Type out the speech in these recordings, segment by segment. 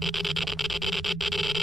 なるほど。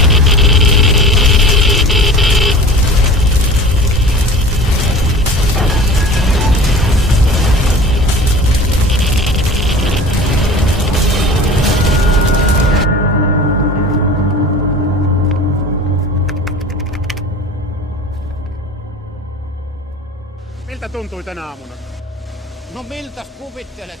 No miltäs kuvittelet?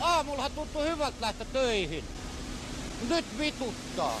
Aamullahan tuntui hyvältä lähteä töihin. Nyt vituttaa.